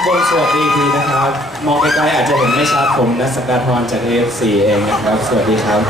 างบนสวัสดีทีนะครับ มองไกลๆอาจจะเห็นไม่ชัดผมนัสกาทรจาก AFC เองนะครับ สวัสดีครับ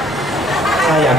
ถ้าอยาก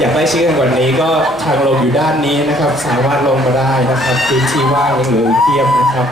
อยากได้ชื่อกันกว่านี้ก็ทางลงอยู่ด้านนี้นะครับ สามารถลงมาได้นะครับพื้นที่ว่างยังเหลือเพียบนะครับ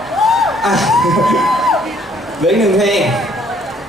อะเหลืออีกหนึ่งเพลง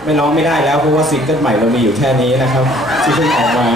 ไม่ร้องไม่ได้แล้วเพราะว่าซิงเกิลใหม่เรามีอยู่แค่นี้นะครับ ที่เพิ่งออกมา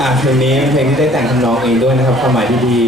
อะเพลงนี้เป็นเพลงที่ได้แต่งทำนองเองด้วยนะครับความหมายที่ดี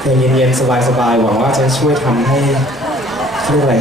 เพลงเย็นๆสบายๆหวังว่าจะช่วยทำให้ เรียกอะไร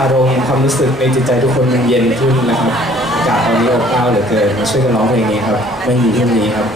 อารมณ์ความรู้สึกในจิตใจทุกคนมันเย็นขึ้นนะครับอากาศตอนนี้อบอ้าวเหลือเกินมาช่วยกันร้องเพลงนี้ครับไม่มีที่นี้ครับ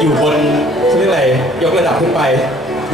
อยู่บนเขาเรียกอะไรยกระดับขึ้นไป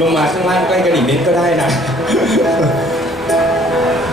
ลงมาข้างล่างใกล้กันอีกนิดก็ได้นะ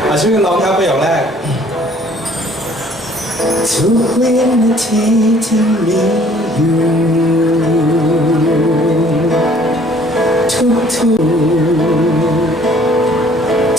อาชื่อร้องครับประโยคแรกทุกวินาทีที่มีอยู่ทุกทุก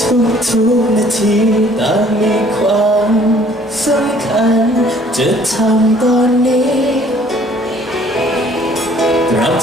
ทุกทุกนาทีต่างมีความสำคัญจะทำตอน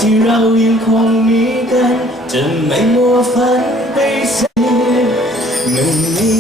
ที่เรายังคงมีกัน จะไม่มัวฝันไปเสียไม่มี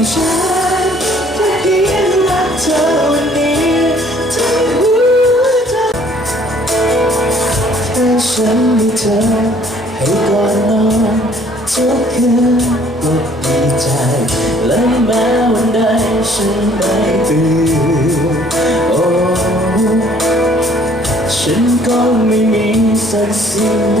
สักสิ่งใด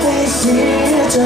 ให้เสียใจ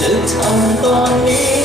จะทำตอนนี้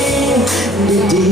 ด้ดี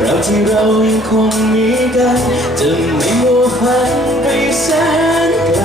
เราที่เรายังคงมีกัน จะไม่มัวฝันไปแสนไกล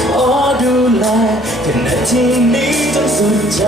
ขอดูแลขณะที่นี้ต้องสุดใจ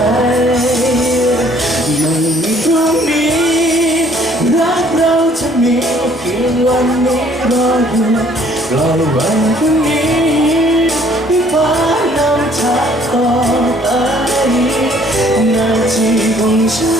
ไม่มีพรุ่งนี้รักเราจะมีเพียงวันนี้รออยู่ปล่อวันพรุ่งนี้านำทางต่อไปหน้าที่ของฉั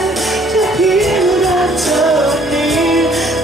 นแค่เพียงรักเธอวันนี้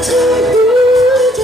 ทั้งหัวใจ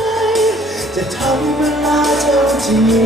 จะทำเวลาเท่าที่มี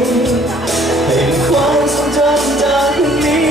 เป็นความทรงจำจากนี้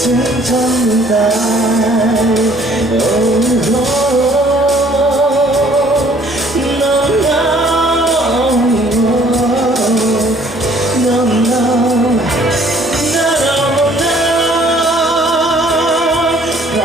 ถึงทำได้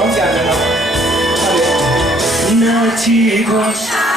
ร้องกันนะ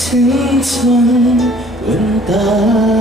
ถึงทนวันตา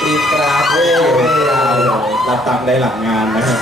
กรีดกราดเว้ยยาวเลยรับตังค์ได้หลังงานนะครับ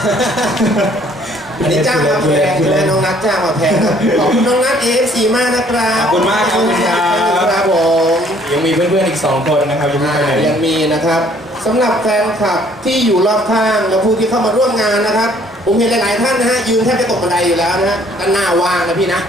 อันนี้จ้างมาแพงใช่ไหมน้องนัทจ้างมาแพงครับขอบคุณน้องนัท AFC มากนะครับ ขอบคุณมากครับขอบคุณครับครับผมยังมีเพื่อนๆอีก 2 คนนะครับยังไม่อ่าไปไหนยังมีนะครับสำหรับแฟนคลับที่อยู่รอบข้างและผู้ที่เข้ามาร่วมงานนะครับผมเห็นหลายๆท่านนะฮะยืนแทบจะตกบันไดอยู่แล้วนะฮะด้านหน้าว่างนะพี่นะ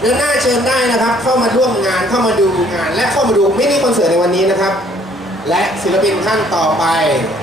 เดินหน้าเชิญได้นะครับ เข้ามาร่วมงานเข้ามาดูงาน และเข้ามาดูมินิคอนเสิร์ตในวันนี้นะครับ และศิลปินท่านต่อไป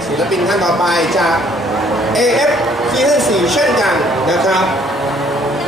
ศิลปินท่านต่อไปจะ AF ที่4เช่นกันนะครับ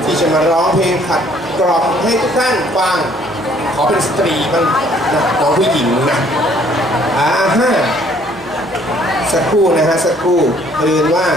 ที่จะมาร้องเพลงขัดกล่อมให้ทุกท่านฟัง ขอเป็นสตรีบ้างนะน้องผู้หญิงนะอ่าฮะสักครู่นะฮะ สักครู่ลืมว่า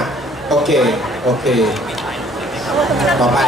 โอเค โอเค ต่อไป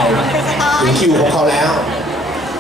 ถึงคิวของเขาแล้ว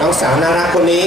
น้องสาวน่ารักคนนี้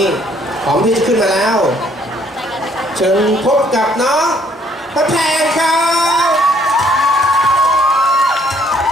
พร้อมที่จะขึ้นมาแล้ว เชิญพบกับน้องพระแพงครับ